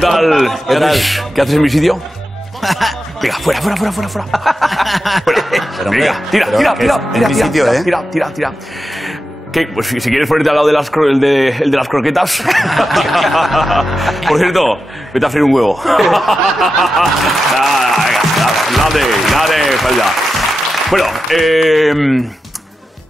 ¿Qué tal? ¿Qué tal? haces- ¿Qué haces en mi sitio? Venga, fuera, fuera, fuera, fuera, fuera. Fuera. Pero, hombre, Venga, tira, pero tira, que tira, es- tira, mi tira, sitio, tira, ¿eh? tira, tira, tira. ¿Qué? Pues si, si quieres ponerte al lado de las, cro- el de, el de las croquetas. Por cierto, vete a freír un huevo. Nada, venga, nada, dale, dale, falta. Bueno, eh,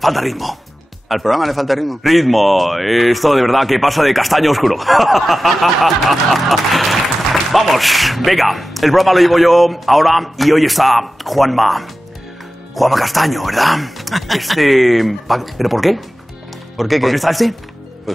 falta ritmo. Al programa le falta ritmo. Ritmo, esto de verdad que pasa de castaño oscuro. Vamos, venga, el programa lo llevo yo ahora y hoy está Juanma. Juanma Castaño, ¿verdad? Este. ¿Pero por qué? ¿Por qué? ¿Por qué ¿Qué? está este?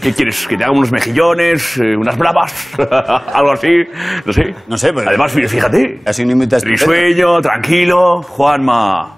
¿Qué quieres? ¿Que te haga unos mejillones, eh, unas bravas? ¿Algo así? No sé. No sé, pero- Además, fíjate. Ha sido una invitación. Risueño, tranquilo, Juanma.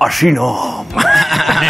Así no.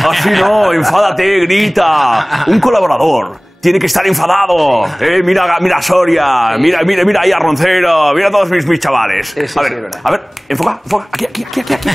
Así no, enfádate, grita. Un colaborador tiene que estar enfadado. Eh, mira, mira a Soria, mira, mira, mira ahí a Roncero, mira a todos mis, mis chavales. Sí, sí, a ver, a ver, enfoca, enfoca. Aquí, aquí, aquí, aquí. aquí.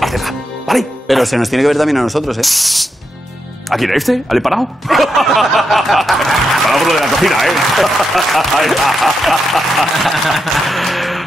Acerca, ¿vale? Pero se nos tiene que ver también a nosotros, ¿eh? ¿A quién? ¿A este? ¿Al empanado? Parado por lo de la cocina, ¿eh?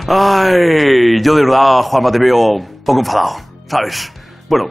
Ay, yo de verdad, Juanma, te veo un poco enfadado, ¿sabes? Bueno,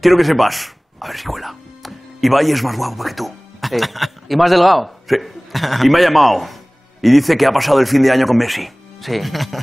quiero que sepas, a ver si cuela. Ibai es más guapo que tú. Sí. ¿Y más delgado? Sí. Y me ha llamado y dice que ha pasado el fin de año con Messi Sí.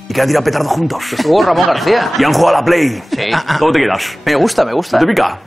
y que han tirado petardo juntos. Estuvo Ramón García. Y han jugado a la Play. Sí. ¿Cómo te quedas? Me gusta, me gusta. ¿No te pica?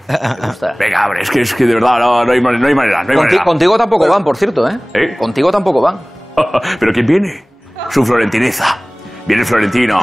Me gusta. Venga, hombre, es que, es que de verdad no, no hay, no hay manera. No hay Conti- manera. contigo tampoco van, por cierto, ¿eh? ¿Eh? Contigo tampoco van. ¿Pero quién viene? Su florentineza. Viene florentino.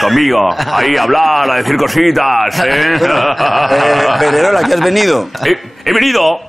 Conmigo. Ahí a hablar, a decir cositas. ¿eh? Eh, ¿qué has venido? he, he venido.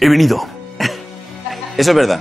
He venido Eso es verdad.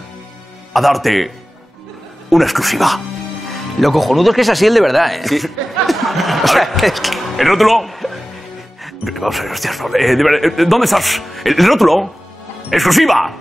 a darte una exclusiva. Lo cojonudo es que es así el de verdad, ¿eh? Sí. O sea, es que... El rótulo. Vamos a ver, hostias. no, eh, de verdad, eh, ¿Dónde estás? El rótulo. Exclusiva.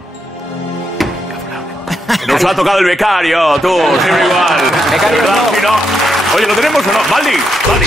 Nos ha tocado el becario, tú, siempre igual. Becario De verdad, no. sí, no. Oye, ¿lo tenemos o no? Baldi, Baldi,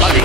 Baldi.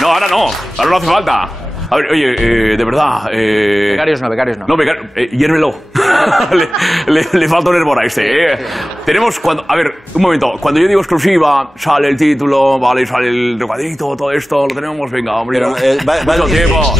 No, ahora no. Ahora no hace falta. A ver, oye, eh, de verdad. Eh, Becarios no, becarios no. no, becario, eh, hiérvelo. le, le- le falta un hervor a este. eh. Tenemos cuando. A ver, un momento. Cuando yo digo exclusiva, sale el título, vale, sale el recuadrito, todo esto, lo tenemos, venga, hombre. Pero, eh, Va- Mucho tiempo.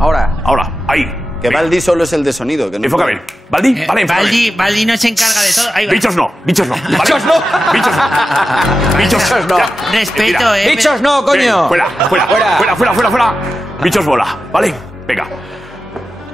Ahora. Ahora, ahí. Que Baldi solo es el de sonido. Que no Enfócame. Baldi, Eh, vale, enfócame. Baldi, Baldi no se encarga de todo. Ahí va. Bichos no, bichos no. ¿vale? Bichos no. Bichos no. Bichos Bichos no. Respeto, Mira. eh. ¡Bichos no, coño! Fuera, fuera, Fuera. fuera, fuera, fuera, fuera. Bichos bola, ¿vale? Venga.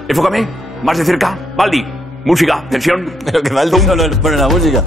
Enfócame, más de cerca. Baldi, música, tensión. Pero que Baldi solo pone la música.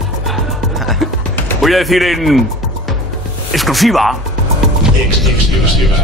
Voy a decir en exclusiva.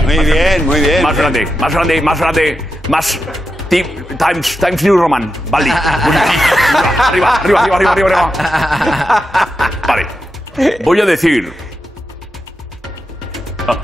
Muy bien, muy bien. Más grande, más grande, más grande, más. Ti- Times, Times New Roman. Baldi. música. Arriba, arriba, arriba, arriba, arriba, arriba. Vale. Voy a decir.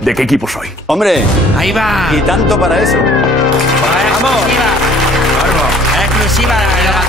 ¿De qué equipo soy? Hombre, Ahí va. y tanto para eso. Vamos. Exclusiva.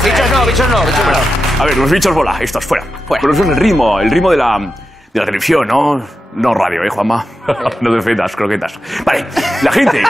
Bichos no, bichos no, bichos no. A ver, los bichos bola, estos fuera. Fuera. Pero eso es el ritmo, el ritmo de la, de la televisión, ¿no? No radio, ¿eh, Juanma? no defendas, croquetas. Vale, la gente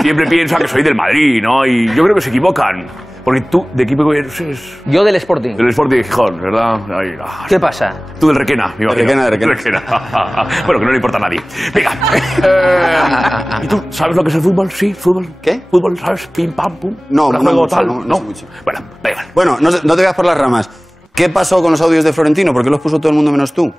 siempre piensa que soy del Madrid, ¿no? Y yo creo que se equivocan. Porque tú, ¿de qué equipo eres? Yo del Sporting. Del Sporting de Gijón, ¿verdad? Ahí, ah. ¿Qué pasa? Tú del Requena, me imagino. Requena, de Requena. Requena. bueno, que no le importa a nadie. Venga. Eh, ¿Y tú sabes lo que es el fútbol? Sí, fútbol. ¿Qué? ¿Fútbol, sabes? Pim, pam, pum. No, no juego, mucho, tal. no- no sé mucho. Bueno, da igual. Bueno, no, no te veas por las ramas. ¿Qué pasó con los audios de Florentino? ¿Por qué los puso todo el mundo menos tú?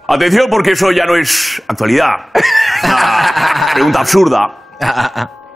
Atención, porque eso ya no es actualidad. Una pregunta absurda.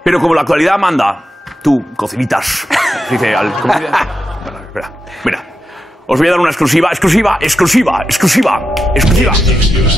Pero como la actualidad manda, tú, cocinitas. Dice al. ¿cómo se dice? Bueno, espera, mira. Os voy a dar una exclusiva, exclusiva, exclusiva, exclusiva, exclusiva.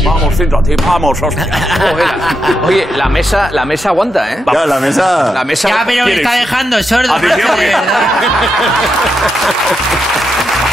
Vamos, céntrate, vamos, hostia. Joder. Oye, la mesa, la mesa aguanta, ¿eh? Ya, la mesa. La mesa. Ya, pero me ¿Quieres? está dejando sordo. Atención, porque-.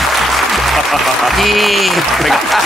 Sí.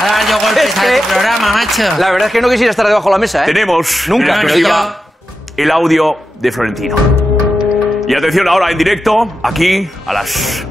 A dar yo golpes Es a que- tu programa, macho. La verdad es que no quisiera estar debajo de la mesa, ¿eh? Tenemos Nunca, pero exclusiva el audio de Florentino. Y atención ahora en directo, aquí a las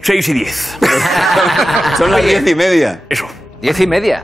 6 y 10. Son las diez y media. Eso, Diez y media.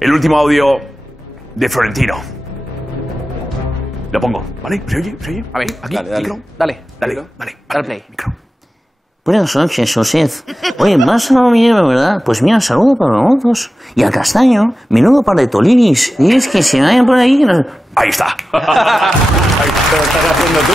el último audio de Florentino. Lo pongo, ¿vale? ¿Se oye? ¿Se oye? A ver, aquí, Dale, dale. micro. Dale. Dale, Micro. dale, Dale play. Micro. Buenas noches, José. Oye, vas a noviembre, ¿verdad? Pues mira, saludo para los mozos. Y al castaño, menudo par de tolinis. Diles que se vayan por ahí. que nos- Ahí está. Ahí, Pero lo estás haciendo tú.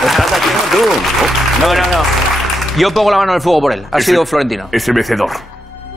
Lo estás haciendo tú. No, no, no. Yo pongo la mano en el fuego por él. Ha Ese- sido Florentino. Estremecedor.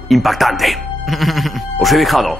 Impactante. Os he dejado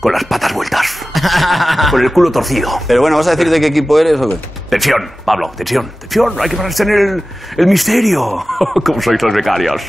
con las patas vueltas. Con el culo torcido. Pero bueno, ¿vas a decir de qué equipo eres o qué? Tensión, Pablo, tensión, tensión. Hay que mantener el, el misterio. Como sois los becarios.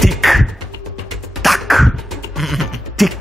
Tic, tac, tic,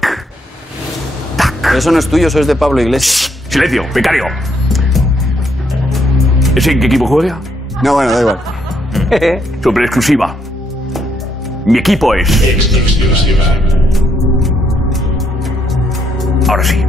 tac. Eso no es tuyo, eso es de Pablo Iglesias. Silencio, becario. ¿Ese en qué equipo juega? No, bueno, da igual. Super exclusiva. Mi equipo es. Ahora sí.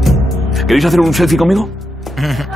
¿Queréis hacer un selfie conmigo?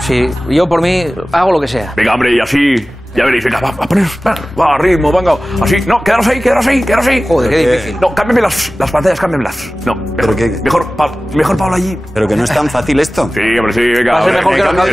Sí, yo por mí hago lo que sea. Venga, hombre, y así. Ya veréis, venga, va, va a poner. Va, va, ritmo, venga. Así. No, quedaros ahí, quedaros ahí, quedaros ahí. Joder, qué que- difícil. No, cámbiame las, las pantallas, cámbiamelas. No, mejor, Pero que- mejor, Pa- mejor Pablo allí. Pero que no es tan fácil esto. Sí, hombre, sí, venga. Va a ser mejor que lo Vamos,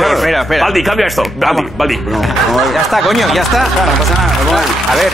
claro. espera, espera. Baldi, cambia esto. Baldi, Baldi. No, no, Ya está, coño, ya está. no pasa nada. ahí. A ver.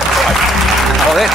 Joder.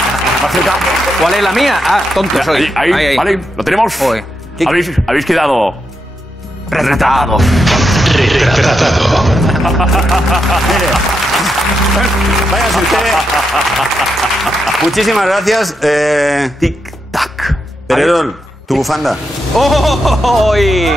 ¿Cuál es la mía? Ah, tonto soy. Ahí, ahí, ¿vale? ¿Lo tenemos? Joder. ¿Habéis, habéis quedado retratados. Váyase usted. Muchísimas gracias. Eh, Tic, tac. Pererol, tu bufanda. ¡Uy!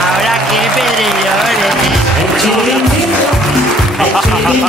Ahora qué pedrillones.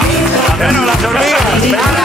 Bueno, las hormigas.